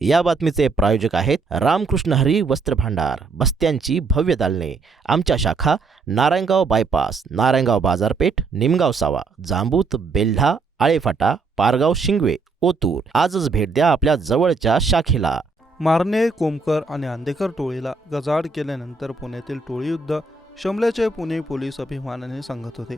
या बातमीचे प्रायोजक आहेत रामकृष्ण हरी वस्त्र भांडार बस्त्यांची भव्य दालने. आमच्या शाखा नारायणगाव बायपास नारायणगाव बाजारपेठ निमगाव सावा जांबूत बेल्ढा आळेफाटा पारगाव शिंगवे ओतूर. आजच भेट द्या आपल्या जवळच्या शाखेला. मारणे कोमकर आणि आंदेकर टोळीला गजाड केल्यानंतर पुण्यातील टोळी युद्ध शमल्याचे पुणे पोलीस अभिमानाने सांगत होते.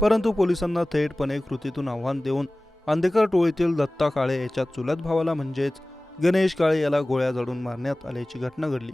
परंतु पोलिसांना थेटपणे कृतीतून आव्हान देऊन आंदेकर टोळीतील दत्ता काळे याच्या चुलत भावाला म्हणजेच गणेश काळे याला गोळ्या झाडून मारण्यात आल्याची घटना घडली.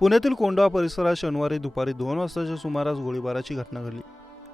पुण्यातील कोंडा परिसरात शनिवारी दुपारी दोन वाजताच्या सुमारास गोळीबाराची घटना घडली.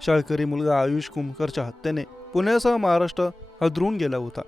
शाळकरी मुलगा आयुष कुमकरच्या हत्येने पुण्यासह महाराष्ट्र हदरून गेला होता.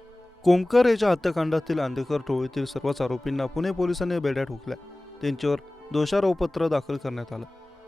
कोमकर याच्या हत्याकांडातील आंदेकर टोळीतील सर्वच आरोपींना पुणे पोलिसांनी बेड्या ठोकल्या. त्यांच्यावर दोषारोपपत्र दाखल करण्यात आलं.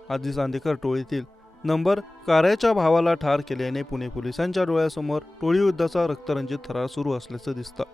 आधीच आंदेकर टोळीतील नंबर कार्याच्या भावाला ठार केल्याने पुणे पोलिसांच्या डोळ्यासमोर टोळी युद्धाचा रक्तरंजित थरार सुरू असल्याचं दिसतं.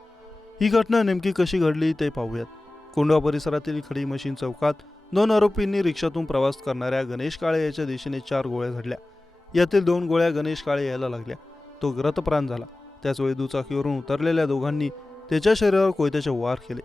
ही घटना नेमकी कशी घडली ते पाहूयात. कोंडवा परिसरातील खडी मशीन चौकात दोन आरोपींनी रिक्षातून प्रवास करणाऱ्या गणेश काळे याच्या दिशेने चार गोळ्या झाडल्या. यातील दोन गोळ्या गणेश काळे यायला लागल्या. तो ग्रतप्राण झाला. त्याचवेळी दुचाकीवरून उतरलेल्या दोघांनी त्याच्या शरीरावर कोयत्याचे वार केले.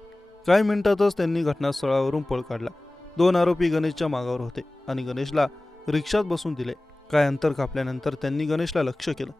काही मिनिटातच त्यांनी घटनास्थळावरून पळ काढला. दोन आरोपी गणेशच्या मागावर होते आणि गणेशला रिक्षात बसून दिले. काय अंतर कापल्यानंतर त्यांनी गणेशला लक्ष केलं.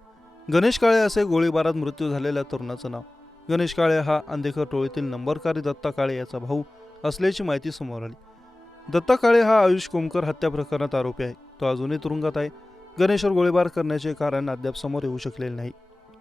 गणेश काळे असे गोळीबारात मृत्यू झालेल्या तरुणाचं नाव गणेश काळे हा अंधेकर टोळीतील नंबरकारी दत्ता काळे याचा भाऊ असल्याची माहिती समोर आली. दत्ता काळे हा आयुष कोमकर हत्या प्रकरणात आरोपी आहे. तो अजूनही तुरुंगात आहे. गणेशवर गोळीबार करण्याचे कारण अद्याप समोर येऊ शकलेले नाही.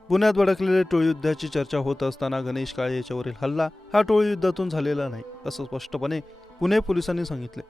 पुण्यात भडकलेल्या टोळी युद्धाची चर्चा होत असताना गणेश काळे याच्यावरील हल्ला हा टोळी युद्धातून झालेला नाही असं स्पष्टपणे पुणे पोलिसांनी सांगितले.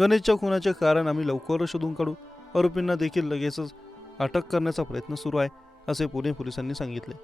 गणेशच्या खुनाचे कारण आम्ही लवकरच शोधून काढू. आरोपींना देखील लगेचच अटक करण्याचा प्रयत्न सुरू आहे असे पुणे पोलिसांनी सांगितले.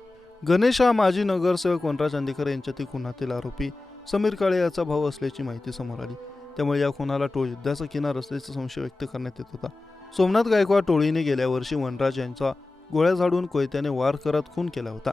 गणेश हा माजी नगरसेवक वनराज चांदेकर यांच्यातील खुनातील आरोपी. समीर काळे याचा भाऊ असल्याची माहिती समोर आली. त्यामुळे या खुनाला टोळ युद्धाचा किनार असल्याचा संशय व्यक्त करण्यात येत होता. सोमनाथ गायकवाड टोळीने गेल्या वर्षी वनराज यांचा गोळ्या झाडून कोयत्याने वार करत खून केला होता.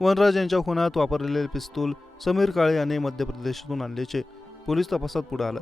वनराज यांच्या खुनात वापरलेले पिस्तूल समीर काळे याने मध्य प्रदेशातून आणल्याचे पोलीस तपासात पुढे आलं.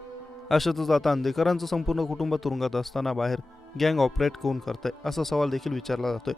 अशातच आता अंधेकरांचं संपूर्ण कुटुंब तुरुंगात असताना बाहेर गँग ऑपरेट कोण करतंय असा सवाल देखील विचारला जातोय.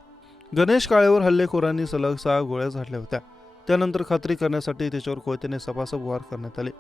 गणेश काळेवर हल्लेखोरांनी सलग सहा गोळ्या झाडल्या होत्या. त्यानंतर खात्री करण्यासाठी त्याच्यावर कोयत्याने सपासप वार करण्यात आले.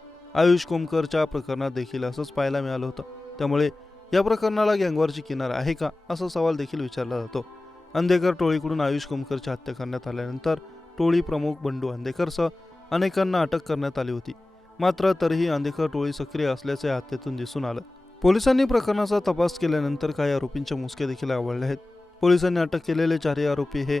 आयुष कोमकरच्या प्रकरणात देखील असंच पाहायला मिळालं होतं. त्यामुळे या प्रकरणाला गँगवरची किनार आहे का असा सवाल देखील विचारला जातो. अंधेकर टोळीकडून आयुष कोमकरची हत्या करण्यात आल्यानंतर टोळी प्रमुख बंडू अंधेकरसह अनेकांना अटक करण्यात आली होती. मात्र तरीही अंधेकर टोळी सक्रिय असल्याचे हत्येतून दिसून आलं. पोलिसांनी प्रकरणाचा तपास केल्यानंतर काही आरोपींच्या मुसक्या देखील आवडले आहेत. पोलिसांनी अटक केलेले चारही आरोपी हे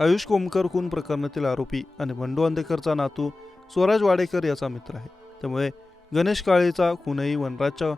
आयुष कोमकर खून प्रकरणातील आरोपी आणि बंडू अंधेकरचा नातू स्वराज वाडेकर याचा मित्र आहे. त्यामुळे गणेश काळेचा खूनही वनराजच्या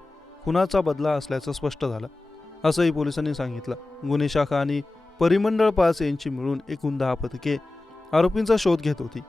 खुनाचा बदला असल्याचं स्पष्ट झालं. असंही पोलिसांनी सांगितलं. गुन्हे शाखा आणि परिमंडळ पाच यांची मिळून एकूण दहा पथके आरोपींचा शोध घेत होती.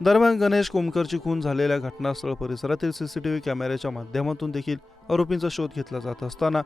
दरम्यान गणेश कोमकरची खून झालेल्या घटनास्थळ परिसरातील सीसीटीव्ही कॅमेऱ्याच्या माध्यमातून देखील आरोपींचा शोध घेतला जात असताना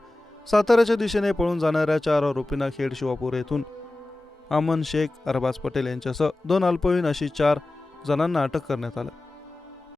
साताऱ्याच्या दिशेने पळून जाणाऱ्या चार आरोपींना खेड शिवापूर येथून अमन शेख अरबाज पटेल यांच्यासह दोन अल्पवयीन अशी चार जणांना अटक करण्यात आलं.